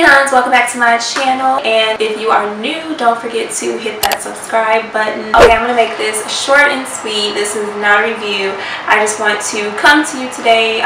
guys welcome back to my channel. And if you are new don't forget to hit that subscribe button. Okay i'm gonna make this short and sweet. This is not a review. I just want to come to you today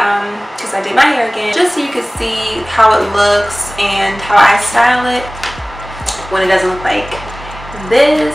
because um, i did my hair again just so you can see how it looks and how i style it when it doesn't look like. This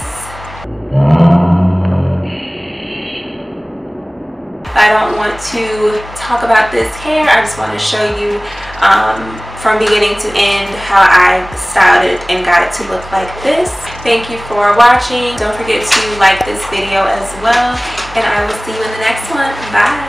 I don't want to talk about this hair. I just want to show you um, from beginning to end how I styled it and got it to look like this. Thank you for watching. Don't forget to like this video as well. And I will see you in the next one. Bye.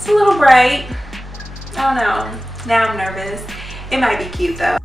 It's a little bright. I don't know. Now I'm nervous. It might be cute though.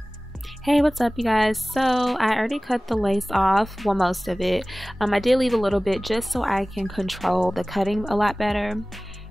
Hey, what's up you guys? So I already cut the lace off, well most of it. Um, I did leave a little bit just so I can control the cutting a lot better.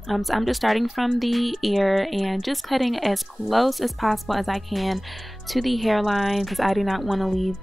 Um, so I'm just starting from the ear and just cutting as close as possible as I can to the hairline because I do not want to leave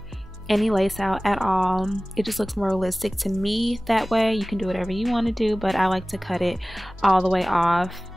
any lace out at all. It just looks more realistic to me that way. You can do whatever you want to do, but I like to cut it all the way off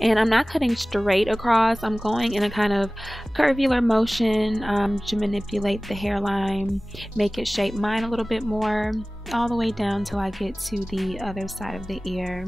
and I'm not cutting straight across. I'm going in a kind of curvular motion um, to manipulate the hairline make it shape mine a little bit more all the way down till I get to the other side of the ear.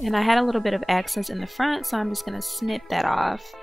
And I had a little bit of excess in the front so I'm just gonna snip that off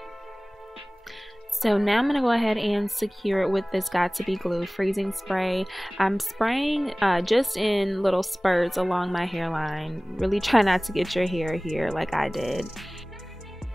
so now I'm going to go ahead and secure it with this Got2b glue freezing spray. I'm spraying uh, just in little spurts along my hairline. Really try not to get your hair here like I did.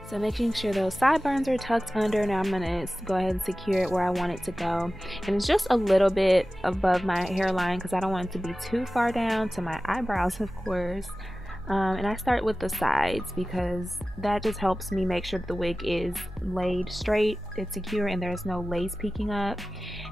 So making sure those sideburns are tucked under. Now I'm going to go ahead and secure it where I want it to go. And it's just a little bit above my hairline because I don't want it to be too far down to my eyebrows of course. Um, and I start with the sides because that just helps me make sure the wig is laid straight, it's secure, and there's no lace peeking up.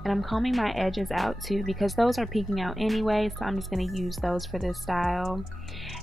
And I'm combing my edges out too because those are peeking out anyway, so I'm just going to use those for this style.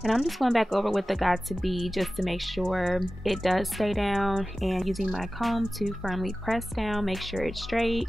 And I'm just going back over with the Got2b just to make sure it does stay down and using my comb to firmly press down, make sure it's straight.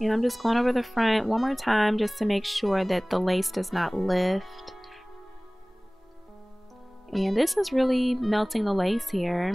And I'm just going over the front one more time just to make sure that the lace does not lift. And this is really melting the lace here.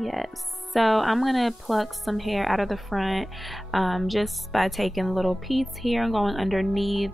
Yes. So I'm going to pluck some hair out of the front um, just by taking little piece here and going underneath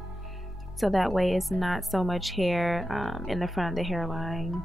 so that way it's not so much hair um, in the front of the hairline.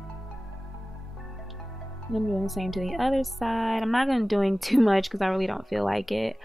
I'm doing the same to the other side. I'm not going to doing too much because I really don't feel like it.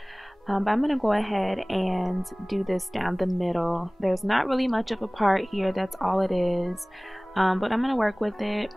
Um, but I'm going to go ahead and do this down the middle. There's not really much of a part here. That's all it is. Um, but I'm going to work with it.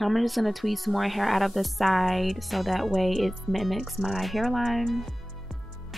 I'm just going to tweeze some more hair out of the side so that way it mimics my hairline.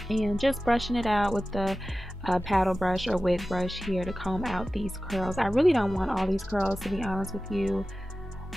And just brushing it out with the uh, paddle brush or wig brush here to comb out these curls. I really don't want all these curls to be honest with you.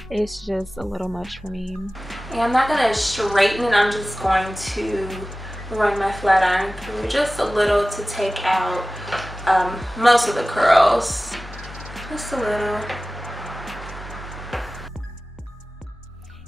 It's just a little much for me. And I'm not going to straighten it. I'm just going to run my flat iron through just a little to take out um, most of the curls. Just a little.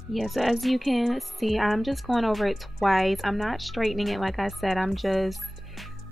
Yeah, so as you can see, I'm just going over it twice. I'm not straightening it like I said. I'm just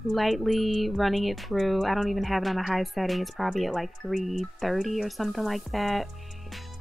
lightly running it through. I don't even have it on a high setting. It's probably at like 330 or something like that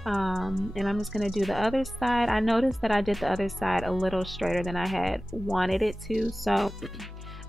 um, and I'm just gonna do the other side. I noticed that I did the other side a little straighter than I had wanted it to. So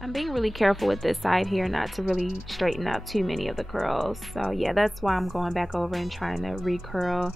I'm being really careful with this side here not to really straighten out too many of the curls. So yeah that's why I'm going back over and trying to recurl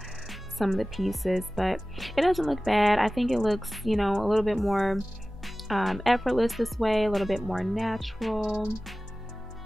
some of the pieces. But it doesn't look bad. I think it looks you know a little bit more um, effortless this way a little bit more natural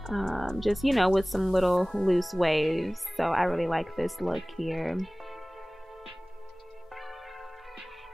um, just you know with some little loose waves. So I really like this look here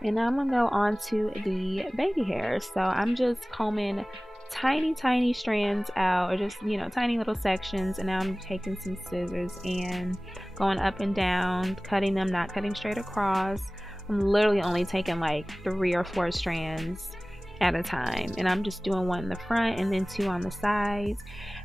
and now I'm gonna go on to the baby hair. So I'm just combing tiny, tiny strands out, or just, you know, tiny little sections. And now I'm taking some scissors and going up and down, cutting them, not cutting straight across. I'm literally only taking like three or four strands at a time and I'm just doing one in the front and then two on the sides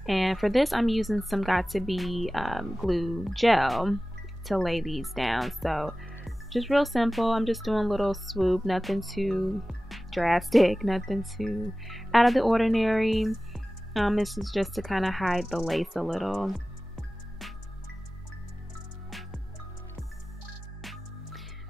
and for this I'm using some Got2b um, glue gel to lay these down so just real simple. I'm just doing a little swoop, nothing too drastic, nothing too out of the ordinary. Um, this is just to kind of hide the lace a little.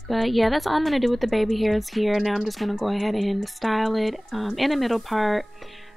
but yeah that's all I'm gonna do with the baby hairs here now I'm just gonna go ahead and style it um, in the middle part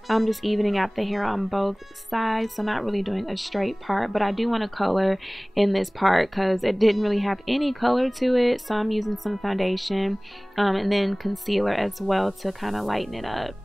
I'm just evening out the hair on both sides so not really doing a straight part but I do want to color in this part because it didn't really have any color to it so I'm using some foundation um, and then concealer as well to kind of lighten it up.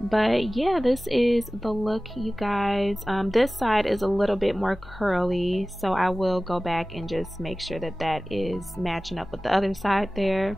But yeah this is the look you guys. Um, this side is a little bit more curly so I will go back and just make sure that that is matching up with the other side there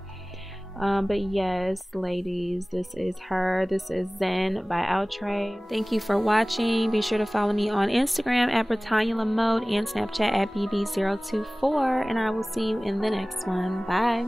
um, but yes ladies this is her. This is Zenn by outre. Thank you for watching. Be sure to follow me on instagram at bretagnelamode and snapchat at bb024 and i will see you in the next one. Bye